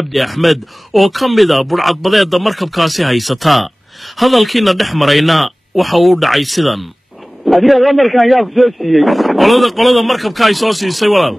cabdi axmed oo ka mid a budhcadbadeedda markabkaasi haysataa hadalkiina dhex marayna waxa uu dhacay sidan. Adiga lamarkan yaa ku soo siiyey. Qolada qolada markabka ay soo siisay walaal.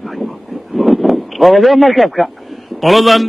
Qobadee markabka? Qoladan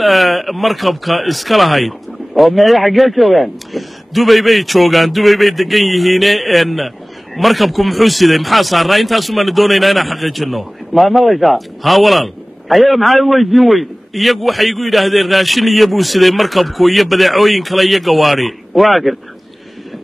markabka iska lahayd oo meeya xaggee joogaan? Dubay bay joogaan dubay bay degan yihiine n markabku muxuu siday? Maxaa saaraa intaasumaanu doonaynaa inaan xaqiijinno. Ma maqlaysaa haa walaal. Ayaga maxaa u weydiin weyde iyagu waxay igu yidhaahdeen raashin iyo buu siday markabku iyo badeecooyin kale iyo gawaadhi waa garta.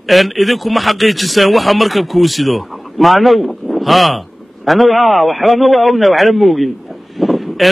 N idinku ma xaqiijiseen waxa markabku uu sido? Ma anagu haa annagu haa waxbana waa ognahay waxna moogin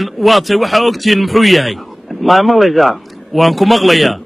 n waa tay waxaa ogtihiin muxuu yahay? Ma maqlaysaa? Waan ku maqlayaa.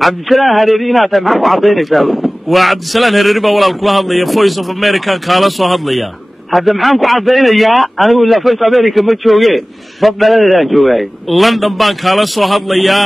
Cabdisalaan hareeri inaad tahay maxaa ku caddaynaysaa? Waa cabdisalaan hereeri baa walaal kula hadlaya voice of america kaala soo hadlaya hadda maxaan ku caddaynayaa? Anigu ilaa voice america ma jooge. Bad dhaladeedaan joogaaye london baan kaala soo hadlayaa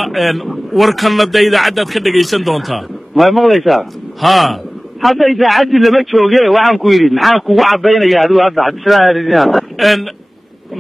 warkanna dee idaacaddaad ka dhegaysan doontaa. Ma maqlaysaa? Haa. Hadda idaacaddii lama jooge waxaan ku yidhi maxaan kugu caddaynayaa adigu hadda? N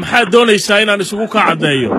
maxaad doonaysaa inaan isugu kaa caddeeyo?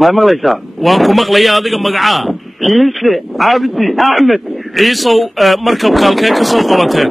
Ma maqlaysaa? Waan ku maqlaya adiga magacaa. Ciise cabdi axmed. Ciisow markabka halkee ka soo qabateen.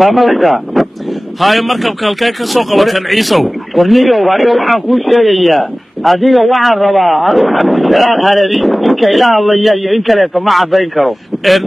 Ma maqlaysaa haaye markabka halkee ka soo qabateen ciisow. Warnigow aniga waxaan kuu sheegayaa adiga waxaan rabaa anigu cabdisalaan hareeri ninka ila hadlaya iyo in kaleeto ma caddayn karo. N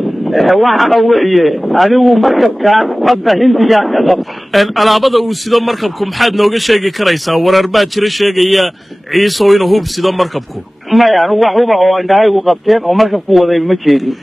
waxa weeye anigu markabkaan badda hindiga ka qab n alaabada uu sido markabku maxaad nooga sheegi karaysaa? Warar baa jira sheegaya ciisow inuu hub sido markabku maya anigu wax uba oo indhahaygu qabteen oo markabku waday ma jeedin.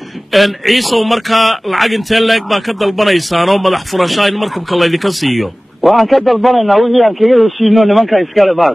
Ciisow markaa lacag intee leeg baa ka dalbanaysaan oo madax furashaa in markabka laydinka siiyo? Waxaan ka dalbanaynaa wixii aan kaga heshiino nimanka iskale maal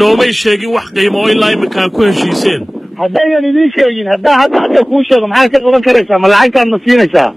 noomay sheegin wax qiimo oo ilaa iminka ku heshiiseen. Haddaynan idiin sheegin haddaa hadda hadda kuu sheego maxaad ka qaban karaysaa? Ma lacagtaad ma siinaysaa?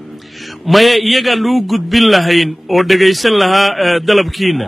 Maya iyagaan lagu gudbin lahayn oo dhegaysan lahaa dalabkiinna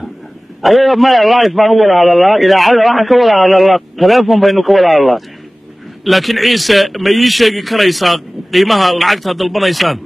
ayaga maya life baan u wada hadalnaa idaacada waxaan ka wada hadalnaa teleefon baynu ka wada hadalnaa laakiin ciise ma ii sheegi karaysaa qiimaha lacagtaad dalbanaysaan?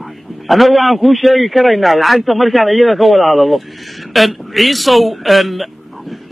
Annagu waxaan kuu sheegi karaynaa lacagta markaan iyaga ka wada hadalno ciisow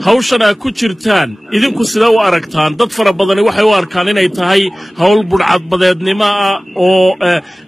hawshan aad ku jirtaan. Idinku sidee u aragtaan. Dad fara badani waxay u arkaan inay tahay hawl budhcadbadeednimo ah oo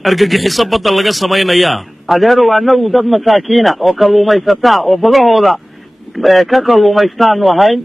argagixiso badda laga samaynayaa. Adeerow annagu dad masaakiina oo kalluumaysataa oo badahooda ka kalluumaystaanu ahayn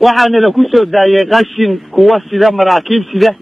waxaanala ku soo daayey qashin kuwa sida maraakiib sida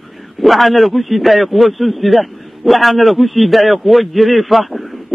waxaanala ku sii daayey kuwa sun sida waxaanala ku sii daayey kuwa jiriifa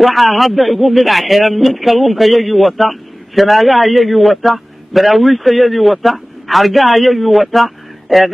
waxaa hadda igu dhinac xiran mid kalluunka yagii wata shanaagaha yagii wata baraawiista yagii wata xargaha yagii wata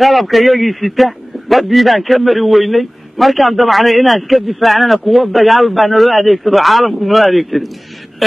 qalabka yagii sita badii baan ka mari weynay markaan dabacnay inaan iska difaacnana kuwo dagaal baa naloo adeegsado caalamku noo adeegsaday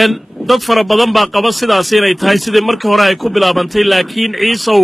n dad fara badan baa qaba sidaas inay tahay sidii markii hore ay ku bilaabantay laakiin ciisow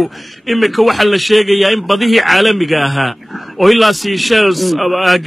iminka waxaa la sheegayaa in badihii caalamiga ahaa oo ilaa seashels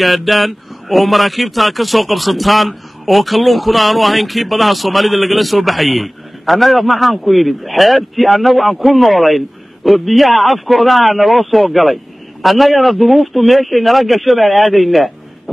gaadhaan oo maraakiibtaa ka soo qabsataan oo kalluunkuna aanu ahayn kii badaha soomaalida lagala soo baxayey annaga maxaan ku yidhi xeebtii annagu aan ku noolayn oo biyaha afkoodaha naloo soo galay annagana duruuftu meeshay nala gasho baan aadaynaa.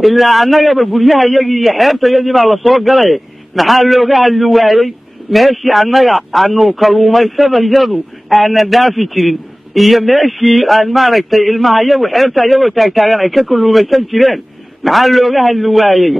Ilaa annagaba guryaha yagii iyo xeebta yadii baa la soo galay maxaa looga hadli waayey meeshii annaga aanu kalluumaysadayadu aanan dhaafi jirin. Iyo meeshii aan maaragtay ilmaha yagu xeebta iyagoo taagtaagan ay ka kalluumaysan jireen. Maxaa looga hadli waayey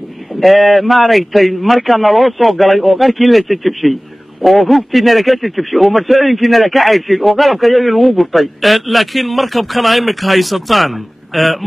maaragtay marka naloo soo galay oo qarkii la jajabshay oo rugtii nala ka jajabshay oo marsooyinkii nala ka cayrshay oo qalabka yagii lagu gurtay. Laakiin markabkana iminka haysataan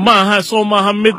ma aha soo maaha mid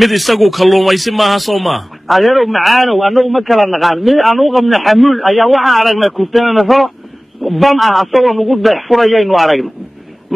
mid isagu kalluumaysi maaha soo maaha adeerow macaanow annagu ma kala naqaan. Mid aan u qabna xamuul ayaa waxaan aragnay kurtanaro ban ah asagoo nagu deex furayaynu aragnay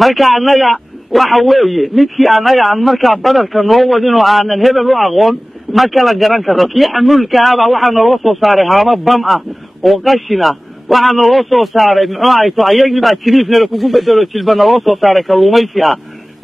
marka annaga waxa weeye midkii annaga aan markaa badarka noo wadin oo aanan hebel u aqoon ma kala garan karno kii xamuulka ahabaa waxaa naloo soo saaray haamo bam ah oo qashin ah. Waxaa naloo soo saaray muxuu ahayto ayagiibaa jiriifnala kugu bedelo jilba naloo soo saaray kalluumaysi ah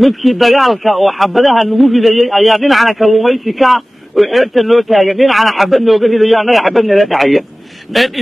midkii dagaalka oo xabadaha nagu ridayey ayaa dhinacna kalluumaysi ka oo xeebta noo taagan dhinacna xabad nooga ridayo annaga xabad nala dhacaya.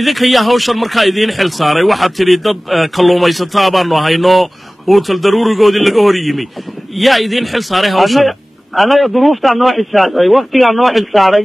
Idinka yaa hawshan markaa idiin xil saaray. Waxaad tidhi dad kalluumaysataa baanu ahayno huutal daruurigoodii laga hor yimi. Yaa idiin xil saaray hawshan? Annaga duruuftaa noo xilsaaray waktigaa noo xilsaaray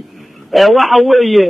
waxa weeye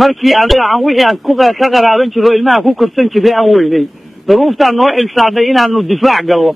markii anaga aan wixii aan ka qaraaban jirro ilmaha ku korsan jirray aan weynay. Duruuftaa noo xilsaarnay inaanu difaac galno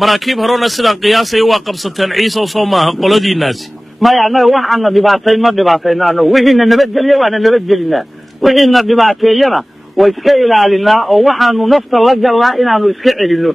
maraakiib horena sidaan qiyaasaya waa qabsateen ciisow soo maaha qoladiinnaasi maya annaga waxaana dhibaatayn ma dhibaatayno annagu wixiina nabadgeliya waana nabadgelinaa wixiina dhibaateeyana way iska ilaalinaa oo waxaanu nafta la galnaa inaanu iska celinno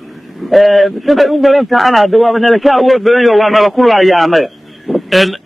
siday u badan tahana hadda waaba nala ka awood badan yaho waa nala ku laaya annaga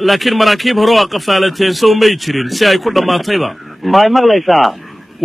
laakiin maraakiib hore waa qafaalateen sow may jirin si ay ku dhammaatayba may maqlaysaa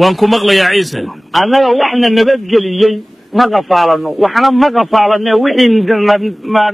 waan ku maqlayaa ciise annaga waxna nabadgeliyey ma qafaalano waxna ma qafaalane wixii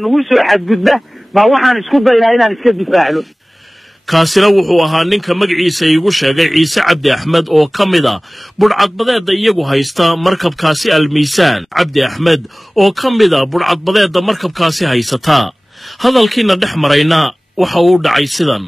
nagu soo xadgudba baa waxaan isku daynaa inaan iska difaacno kaasina wuxuu ahaa ninka magaciisa iigu sheegay ciise cabdi axmed oo ka mid a budhcadbadeedda iyagu haysta markabkaasi almiisaan. Cabdi axmed oo ka mid a budhcadbadeedda markabkaasi haysataa hadalkiina dhex marayna waxa uu dhacay sidan.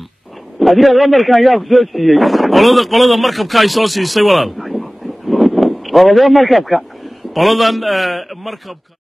Adiga lamarkan yaa ku soo siiyey. Qolada qolada markabka ay soo siisay walaal. Qobadee markabka qoladan markabka